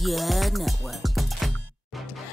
Yeah Network.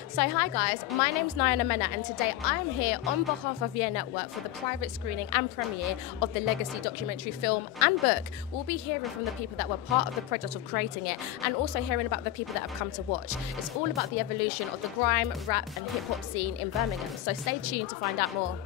So, hi guys, my name's Nayana Mena, and today I'm here on behalf of Yeah Network for the private screening and premiere of the Legacy documentary film and book. We'll be hearing from the people that were part of the project of creating it and also hearing about the people that have come to watch. It's all about the evolution of the grime, rap, and hip hop scene in Birmingham, so stay tuned to find out more.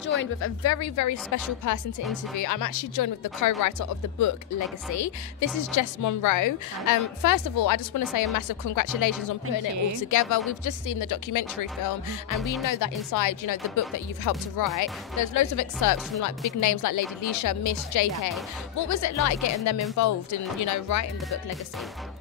I'm joined with a very, very special person to interview. I'm actually joined with the co-writer of the book, Legacy. This is Jess Monroe. Um, first of all, I just want to say a massive congratulations on putting it all together. We've just seen the documentary film and we know that inside, you know, the book that you've helped to write, there's loads of excerpts from like big names like Lady Leshurr, Mist Jaykae. Yeah. What was it like getting them involved in, you know, writing the book Legacy?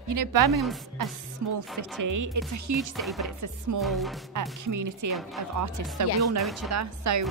You know, Birmingham's a small city. It's a huge city, but it's a small uh, community of, of, artists. So yeah. we all know each other. So,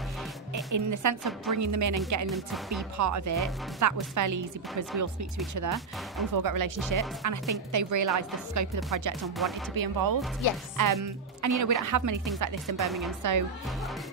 in the sense of bringing them in and getting them to be part of it, that was fairly easy because we all speak to each other and we've all got relationships. And I think they realised the scope of the project and wanted to be involved. Yes. Um, and you know, we don't have many things like this in Birmingham. So,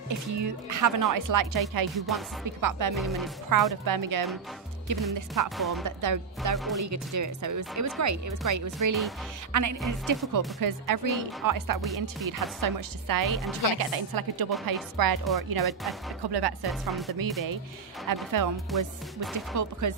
if you have an artist like Jaykae who wants to speak about Birmingham and is proud of Birmingham, given them this platform that they're they're all eager to do it. So it was it was great. It was great. It was really, and it, it's difficult because every artist that we interviewed had so much to say, and trying yes. to get that into like a double page spread or you know a, a, a couple of excerpts from the movie, uh, the film was was difficult because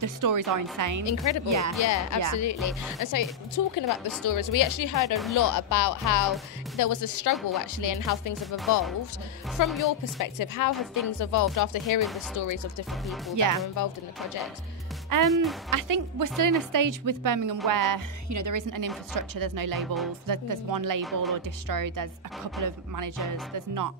the stories are insane. Incredible. Yeah. Yeah. Absolutely. Yeah. And so talking about the stories, we actually heard a lot about how there was a struggle actually and how things have evolved. From your perspective, how have things evolved after hearing the stories of different people yeah. that were involved in the project? Um, I think we're still in a stage with Birmingham where you know there isn't an infrastructure, there's no labels, there's mm. one label or distro, there's a couple of managers, there's not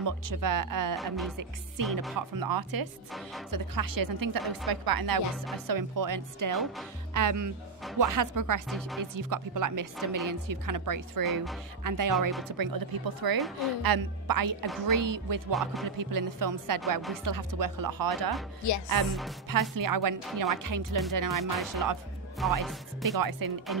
much of a, a, a, music scene apart from the artists. So the clashes and things that they spoke about in there yes. was, are so important still. Um, what has progressed is, is, you've got people like Mr. Millions who've kind of broke through and they are able to bring other people through. Mm. Um, but I agree with what a couple of people in the film said where we still have to work a lot harder. Yes. Um, personally, I went, you know, I came to London and I managed a lot of artists, big artists in, in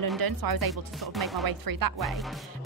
London, so I was able to sort of make my way through that way,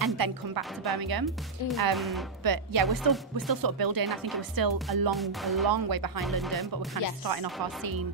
and then come back to Birmingham. Mm. Um, but yeah, we're still we're still sort of building. I think it was still a long a long way behind London, but we're kind yes. of starting off our scene.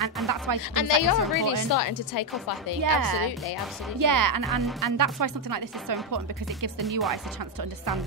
And, and that's why and they are really important. starting to take off I think yeah. absolutely absolutely yeah and, and and that's why something like this is so important because it gives the new artists a chance to understand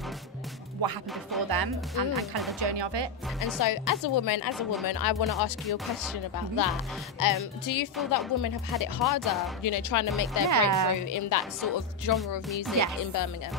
what happened before them and, and, kind of the journey of it. And so, as a woman, as a woman, I want to ask you a question about mm-hmm. that. Um, do you feel that women have had it harder, you know, trying to make their yeah. breakthrough in that sort of genre of music yes. in Birmingham?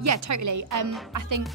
Yeah, totally. Um, I think.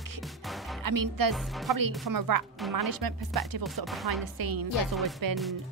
I mean, there's probably from a rap management perspective or sort of behind the scenes, yeah. there's always been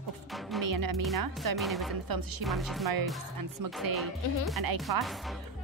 me and Ameena. So Ameena was in the film, so she manages Mogs and Smugsy mm-hmm. and A Class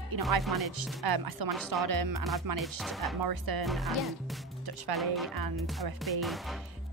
you know, I've managed, um, I still manage Stardom, and I've managed uh, Morrison and yeah. Dutch Valley and OFB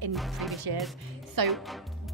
in previous years. So,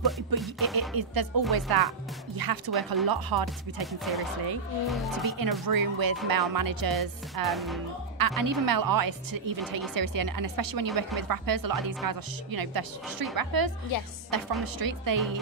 but, but it, it, there's always that you have to work a lot harder to be taken seriously, mm. to be in a room with male managers. Um, and even male artists to even take you seriously, and, and, especially when you're working with rappers, a lot of these guys are, you know, they're street rappers. Yes, they're from the streets. They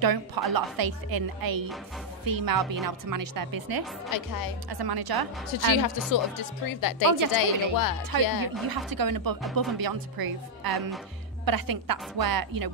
don't put a lot of faith in a female being able to manage their business. Okay. As a manager. So do um, you have to sort of disprove that day oh, to yeah, day totally. in your work? Totally. Yeah. You, you, have to go in above, above and beyond to prove. Um, but I think that's where you know.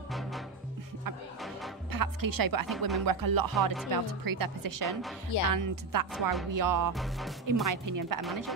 Perhaps cliche, but I think women work a lot harder to be able to prove their position, yeah. and that's why we are, in my opinion, better managers.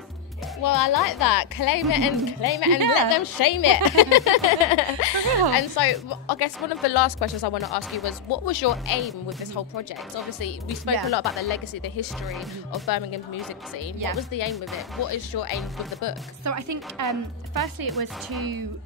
Well, I like that. Claim it and claim it and yeah. let them shame it. and so, I guess one of the last questions I want to ask you was what was your aim with this whole project? Obviously, we spoke yeah. a lot about the legacy, the history of Birmingham's music scene. Yeah. What was the aim of it? What is your aim with the book? So, I think, um, firstly, it was to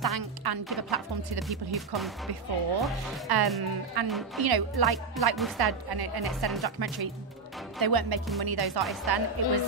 thank and give a platform to the people who've come before. Um, and, you know, like like we've said, and, it, and it's said in the documentary, they weren't making money. Those artists then it was,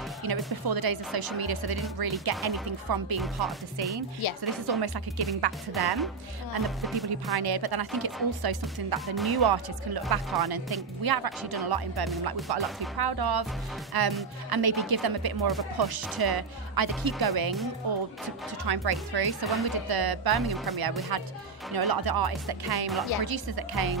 you know, it was before the days of social media, so they didn't really get anything from being part of the scene. Yeah. So this is almost like a giving back to them and the, the people who pioneered. But then I think it's also something that the new artists can look back on and think we have actually done a lot in Birmingham. Like we've got a lot to be proud of, um, and maybe give them a bit more of a push to either keep going or to, to try and break through. So when we did the Birmingham premiere, we had you know a lot of the artists that came, a lot of producers that came,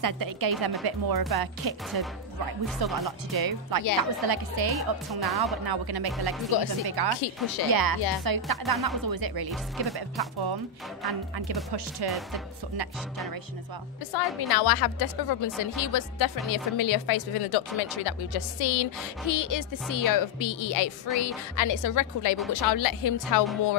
said that it gave them a bit more of a kick to right. We've still got a lot to do. Like Yeah. that was the legacy up till now, but now we're going to make the legacy We've got to even see- bigger. keep pushing. Yeah. Yeah. So that, that, and that was always it really. Just give a bit of platform and, and give a push to the sort of next generation as well. Beside me now, I have Despa Robinson. He was definitely a familiar face within the documentary that we've just seen. He is the CEO of BE83, and it's a record label which I'll let him tell more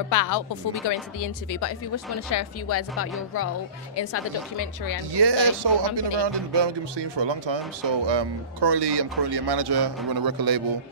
about before we go into the interview. But if you just want to share a few words about your role inside the documentary and Yeah, so I've been around in the Birmingham scene for a long time. So um, currently, I'm currently a manager. I run a record label.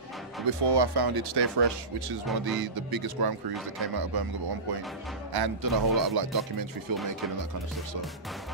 Before I founded Stay Fresh, which is one of the, the biggest ground crews that came out of Birmingham at one point, and done a whole lot of like documentary filmmaking and that kind of stuff. So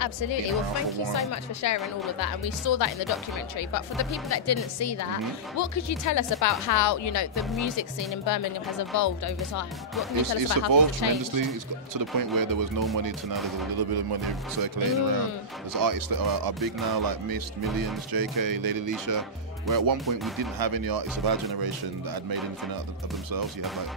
Absolutely. Well, thank you so much for sharing all of that, and we saw that in the documentary. But for the people that didn't see that, Mm-hmm. what could you tell us about how you know the music scene in Birmingham has evolved over time? What can you it's, tell us it's about how evolved tremendously. It's got to the point where there was no money to now there's a little bit of money circulating Mm. around. There's artists that are, are big now, like Mist, Millions, Jaykae, Lady Leshurr. Where at one point we didn't have any artists of our generation that had made anything out of themselves. You had like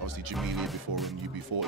obviously Jamelia before and UB40.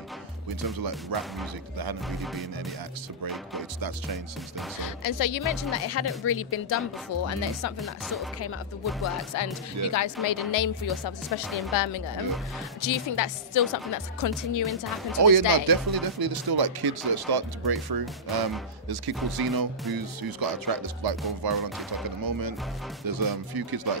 But in terms of like rap music, there hadn't really been any acts to break. But it's that's changed since then. So And so you mentioned that it hadn't really been done before, and that it's something that sort of came out of the woodworks, and Yeah. you guys made a name for yourselves, especially in Birmingham. Do you think that's still something that's continuing to happen to Oh yeah, day? no, definitely, definitely. There's still like kids that are starting to break through. Um, there's a kid called Zeno who's who's got a track that's like going viral on TikTok at the moment. There's um, a few kids like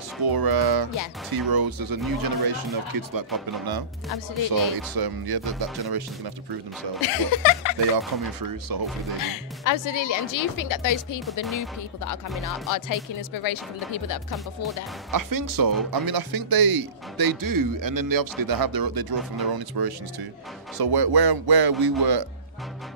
Spora, Yeah. T Rose. There's a new generation of kids like popping up now. Absolutely. So it's um yeah that, that generation's gonna have to prove themselves. but they are coming through, so hopefully they do. Absolutely. And do you think that those people, the new people that are coming up, are taking inspiration from the people that have come before them? I think so. I mean, I think they they do, and then they obviously they have their they draw from their own inspirations too. So where where where we were,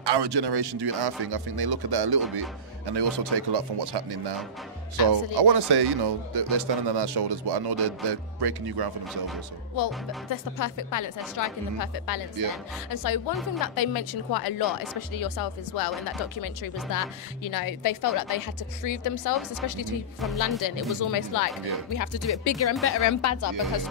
our generation doing our thing, I think they look at that a little bit, and they also take a lot from what's happening now. So Absolutely. I want to say, you know, they're, standing on our shoulders, but I know they're they're breaking new ground for themselves also. Well, that's the perfect balance. They're striking the perfect balance Mm-hmm. Yeah. then. And so, one thing that they mentioned quite a lot, especially yourself as well, in that documentary, was that you know they felt like they had to prove themselves, especially to people from London. It was almost like Yeah. we have to do it bigger and better and badder Yeah. because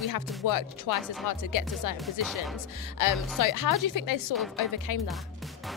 we have to work twice as hard to get to certain positions. Um, so, how do you think they sort of overcame that?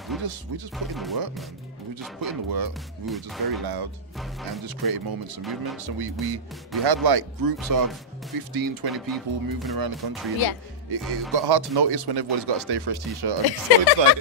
we just we just put in the work, man. We just put in the work. We were just very loud and just created moments and movements. And we we, we had like groups of 15, 20 people moving around the country. Yeah. It, it got hard to notice when everybody's got a Stay Fresh t-shirt. so it's like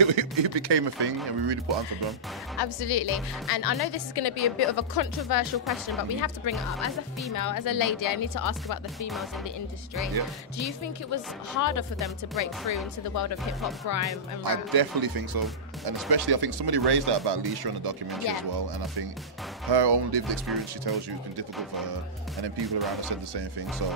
it, it became a thing, and we really put on for them. Absolutely. And I know this is going to be a bit of a controversial question, but we have to bring it up. As a female, as a lady, I need to ask about the females in the industry. Yeah. Do you think it was harder for them to break through into the world of hip hop, grime, and I definitely think so, and especially I think somebody raised that about Leshurr in the documentary Yeah. as well, and I think her own lived experience she tells you has been difficult for her, and then people around her said the same thing. So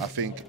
I think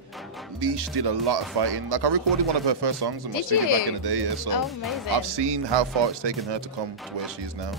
Leash did a lot of fighting. Like I recorded one of her first songs in my Did studio back in the day, yeah. So Oh. I've seen how far it's taken her to come to where she is now.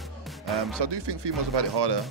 Um, so I do think females have had it harder.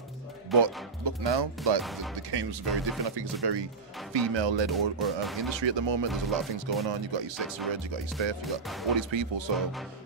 But look now, like the, the game's very different. I think it's a very female-led or, or um, industry at the moment. There's a lot of things going on. You've got your Sexyy Red, you've got your Steph, you got all these people. So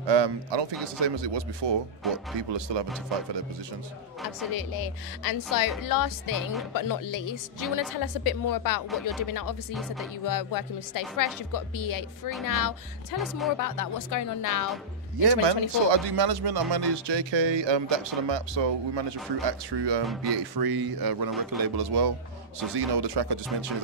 um, I don't think it's the same as it was before. But people are still having to fight for their positions. Absolutely. And so, last thing, but not least, do you want to tell us a bit more about what you're doing now? Obviously, you said that you were working with Stay Fresh. You've got BE83 now. Tell us more about that. What's going on now? Yeah, man. So I do management. I manage Jaykae, um, Dapz on the map. So we manage a through acts through um, BE83, uh, run a record label as well. So Zeno, the track I just mentioned, is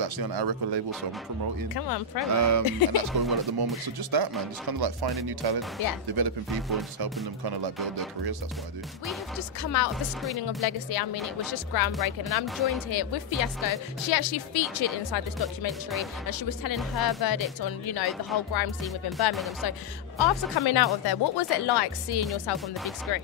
actually on our record label, so I'm promoting. Come on, promo. Um, and that's going well at the moment. So just that, man. Just kind of like finding new talent, Yeah. developing people, and just helping them kind of like build their careers. That's what I do. We have just come out of the screening of Legacy. I mean, it was just groundbreaking. And I'm joined here with Fiasqo. She actually featured inside this documentary and she was telling her verdict on, you know, the whole grime scene within Birmingham. So after coming out of there, what was it like seeing yourself on the big screen?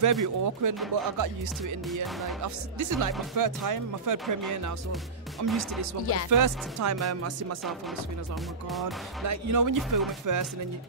Very awkward, but I got used to it in the end. Like I've, this is like my third time, my third premiere now, so I'm used to this one. Yeah. But the first time um, I see myself on the screen, I was like, oh my god! Like you know when you film it first, and then you,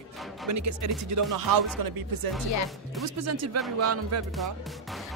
when it gets edited, you don't know how it's gonna be presented. Yeah. It was presented very well, and I'm very proud.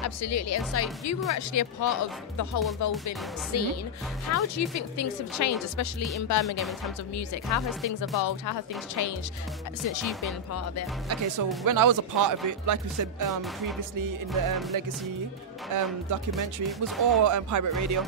Absolutely. And so you were actually a part of the whole evolving scene. How do you think things have changed, especially in Birmingham in terms of music? How has things evolved? How have things changed since you've been part of it? Okay, so when I was a part of it, like we said um, previously in the um, Legacy um, documentary, it was all um, pirate radio.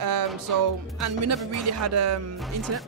Um, so and we never really had um, internet.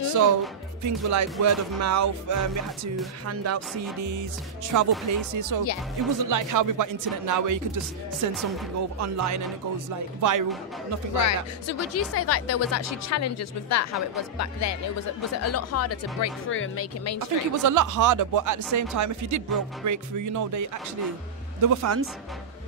So things were like word of mouth. Um, we had to hand out CDs, travel places. So Yeah. it wasn't like how we've got internet now, where you can just send something over online and it goes like viral. Nothing Right. like that. So would you say like there was actually challenges with that? How it was back then? It was was it a lot harder to break through and make it mainstream? I think it was a lot harder, but at the same time, if you did break, break through, you know, they actually, they were fans.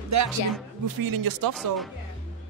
They actually Yeah. were feeling your stuff, so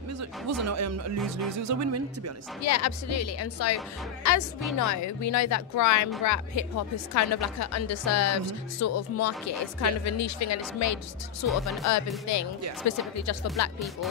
it, was, it wasn't a, um, a lose-lose. It was a win-win, to be honest. Yeah, absolutely. And so, as we know, we know that grime, rap, hip hop is kind of like an underserved Mm-hmm. sort of market. It's kind of a niche thing and it's made sort of an urban thing, Yeah. Mm-hmm. specifically just for black people.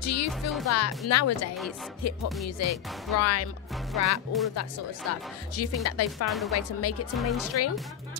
Do you feel that nowadays, hip hop music, grime, rap, all of that sort of stuff, do you think that they've found a way to make it to mainstream?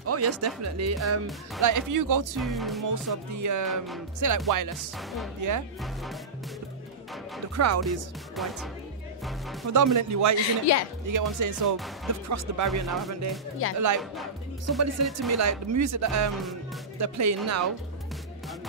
Oh yes, definitely. Um, like if you go to most of the, um, say like wireless, yeah, the crowd is white. Predominantly white, isn't it? Yeah. You get what I'm saying? So they've crossed the barrier now, haven't they? Yeah. Like somebody said it to me, like the music that um they're playing now,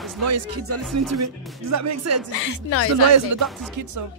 it's lawyers' kids are listening to it. Does that make sense? It's, it's No, the lawyers exactly. and the doctors' kids, so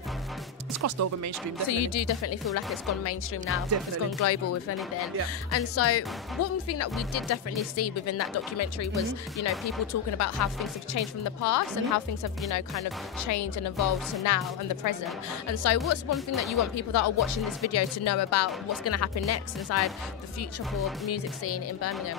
it's crossed over mainstream. So you do definitely feel like it's gone mainstream now. It's gone global, if anything. Yeah. And so one thing that we did definitely see within that documentary was, Mm-hmm. you know, people talking about how things have changed from the past and how things have, you know, kind of changed and evolved to now and the present. And so what's one thing that you want people that are watching this video to know about what's going to happen next inside the future for the music scene in Birmingham?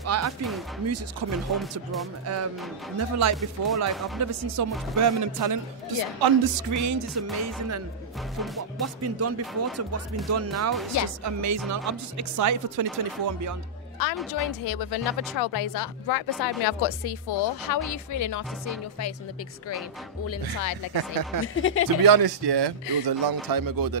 I, I think music's coming home to Brum. Um, never like before. Like I've never seen so much Birmingham talent just Yeah. on the screens. It's amazing, and from what, what's been done before to what's been done now, it's Yeah. just amazing. I'm I'm just excited for 2024 and beyond. I'm joined here with another trailblazer. Right beside me, I've got C4. How are you feeling after seeing your face on the big screen, all inside Legacy? to be honest, yeah, it was a long time ago that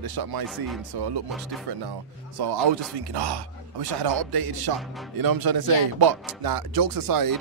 they shot my scene, so I look much different now. So I was just thinking, ah, I wish I had an updated shot. You know what I'm trying to say? Yeah. But nah, jokes aside,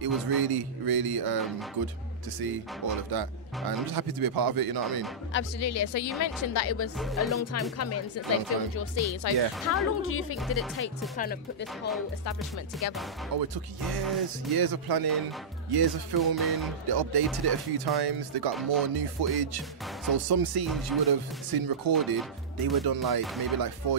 it was really, really um, good to see all of that. And I'm just happy to be a part of it, you know what I mean? Absolutely. So you mentioned that it was a long time coming since they filmed time. your scene. So Yeah. how long do you think did it take to kind of put this whole establishment together? Oh, it took years, years of planning, years of filming. They updated it a few times. They got more new footage. So some scenes you would have seen recorded, they were done like maybe like four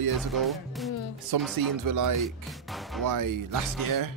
years ago. Mm. Some scenes were like, why last year?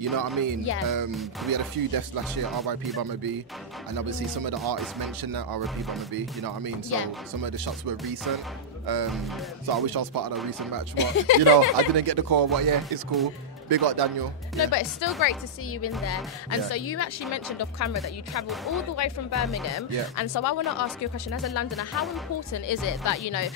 You know what I mean? Yeah. Um, we had a few deaths last year, R.I.P. Bama B, and obviously some of the artists mentioned that R.I.P. Bama B. You know what I mean? So Yeah. some of the shots were recent. Um, so I wish I was part of that recent match, but you know I didn't get the call. But yeah, it's cool. Big up Daniel. No, but it's still great to see you in there. And Yeah. so you actually mentioned off camera that you travelled all the way from Birmingham. Yeah. And so I want to ask you a question as a Londoner, how important is it that, you know,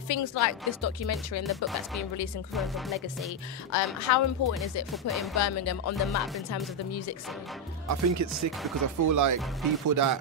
things like this documentary and the book that's being released in Crows of Legacy, um, how important is it for putting Birmingham on the map in terms of the music scene? I think it's sick because I feel like people that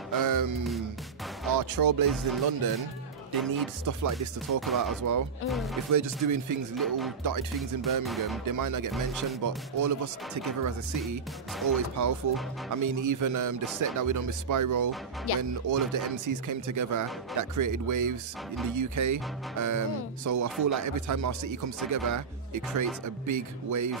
um, are trailblazers in London, they need stuff like this to talk about as well. If we're just doing things, little dotted things in Birmingham, they might not get mentioned, but all of us together as a city, it's always powerful. I mean, even um, the set that we done with Spiral, Yeah. when all of the MCs came together, that created waves in the UK. Um, So I feel like every time our city comes together, it creates a big wave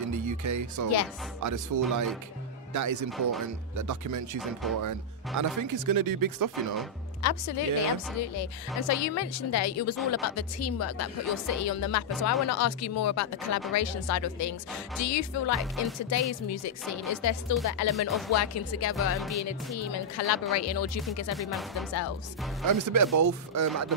in the UK. So Yes. I just feel like that is important. That documentary is important, and I think it's gonna do big stuff. You know. Absolutely, Yeah. absolutely. And so you mentioned there it was all about the teamwork that put your city on the map. And so I want to ask you more about the collaboration side of things. Do you feel like in today's music scene, is there still that element of working together and being a team and collaborating, or do you think it's every man for themselves? Um, it's a bit of both. Um, at the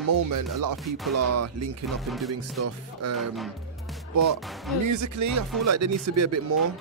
moment, a lot of people are linking up and doing stuff. Um, but musically, I feel like there needs to be a bit more.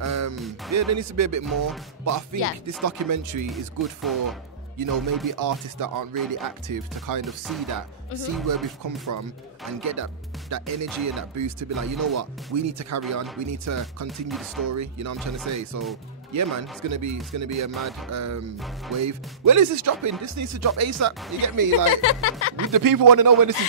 Um, yeah, there needs to be a bit more. But I think Yeah. this documentary is good for, you know, maybe artists that aren't really active to kind of see that, see mm-hmm. where we've come from, and get that that energy and that boost to be like, you know what, we need to carry on. We need to continue the story. You know what I'm trying to say? So yeah, man, it's gonna be it's gonna be a mad um, wave. When is this dropping? This needs to drop ASAP. You get me? Like, the people want to know when this is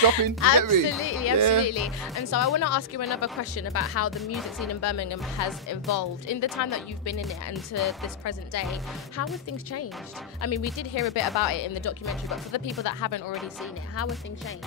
dropping. Absolutely, absolutely. And so I want to ask you another question about how the music scene in Birmingham has evolved in the time that you've been in it and to this present day. How have things changed? I mean, we did hear a bit about it in the documentary, but for the people that haven't already seen it, how have things changed?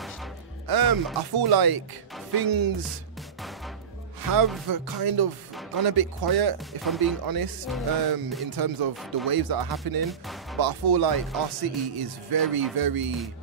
Um, I feel like things have kind of gone a bit quiet, if I'm being honest, um, in terms of the waves that are happening. But I feel like our city is very, very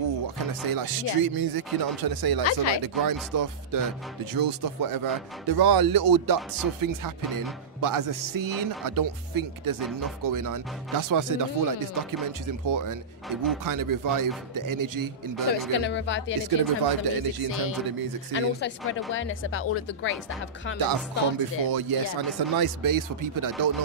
ooh, what can I say? Like street yeah. music, you know what I'm trying to say? Like okay. so like the grime stuff, the the drill stuff, whatever. There are little dots of things happening, but as a scene, I don't think there's enough going on. That's why I said mm. I feel like this mm. documentary is important. It will kind of revive the energy in Birmingham. So it's going to revive the energy. It's going to revive the, the energy scene. in terms of the music scene, and also spread awareness about all of the greats that have come. That have come before, it. yes, yeah. and it's a nice base for people that don't know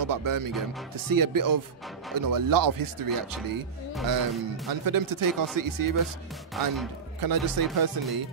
about Birmingham to see a bit of, you know, a lot of history actually, mm. um, and for them to take our city serious. And can I just say personally,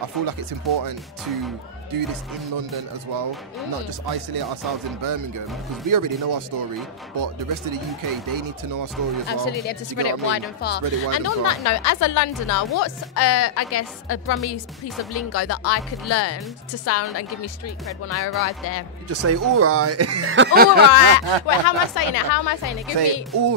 I feel like it's important to do this in London as well, mm. not just isolate ourselves in Birmingham because we already know our story, but the rest of the UK they need to know our story as Absolutely, well. Absolutely, they have to spread it wide mean? and far. Wide and, and on far. that note, as a Londoner, what's uh, I guess a Brummie piece of lingo that I could learn to sound and give me street cred when I arrive there? You just say all right. all right. Wait, how am I saying it? How am I saying it? Give say me all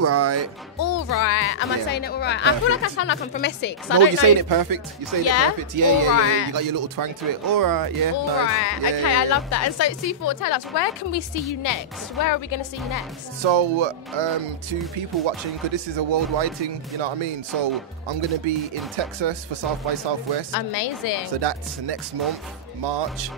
right. All right. Am yeah. I saying it all right? Perfect. I feel like I sound like I'm from Essex. No, you're saying it perfect. You're saying yeah? it perfect. Yeah, all yeah, right. yeah. You got your little twang to it. All right. Yeah. All nice. right. Yeah, okay, I love that. And so, C4, tell us, where can we see you next? Where are we going to see you next? So, um, to people watching, because this is a worldwide thing, you know what I mean? So, I'm going to be in Texas for South by Southwest. Amazing. So, that's next month, March.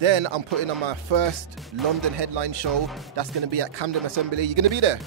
Then I'm putting on my first London headline show. That's going to be at Camden Assembly. You're going to be there?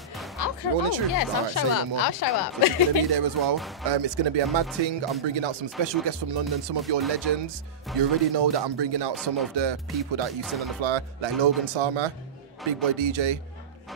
Okay. Oh, yes, I'll, right, show up. I'll show up. So you're going to be there as well. Um, it's going to be a mad thing. I'm bringing out some special guests from London, some of your legends. You already know that I'm bringing out some of the people that you've seen on the flyer, like Logan Sama, Big Boy DJ,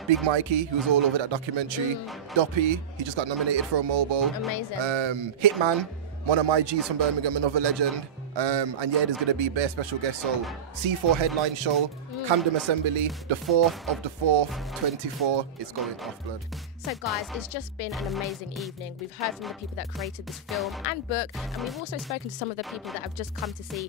Big Mikee, who's all over that documentary, mm. Doppy, he just got nominated for a MOBO. Amazing. Um, Hitman, one of my G's from Birmingham, another legend. Um, and yeah, there's going to be bare special guests. So C4 headline show, mm. Camden Assembly, the 4th of the 4th, 24. It's going off blood. So guys, it's just been an amazing evening. We've heard from the people that created this film and book, and we've also spoken to some of the people that have just come to see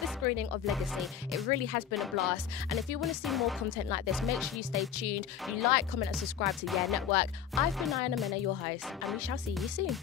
the screening of Legacy. It really has been a blast. And if you want to see more content like this, make sure you stay tuned. You like, comment, and subscribe to Yeah Network. I've been Ayana Mena, your host, and we shall see you soon.